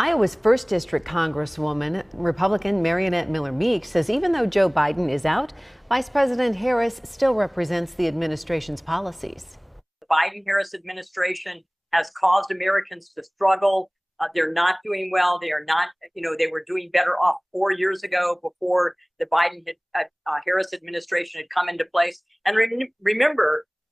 Iowa's 1st District Congresswoman, Republican Mariannette Miller Meeks, says even though Joe Biden is out, Vice President Harris still represents the administration's policies. The Biden Harris administration has caused Americans to struggle. Uh, they're not doing well. They are not, you know, they were doing better off four years ago before the Biden uh, uh, Harris administration had come into place. And re- remember,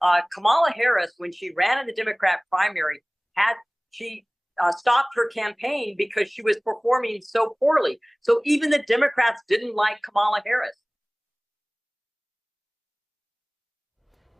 uh, Kamala Harris, when she ran in the Democrat primary, had she uh, stopped her campaign because she was performing so poorly. So even the Democrats didn't like Kamala Harris.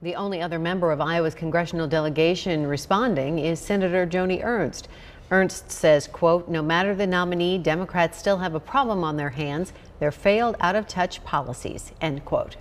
The only other member of Iowa's congressional delegation responding is Senator Joni Ernst. Ernst says, quote, no matter the nominee, Democrats still have a problem on their hands. Their failed out of touch policies, end quote.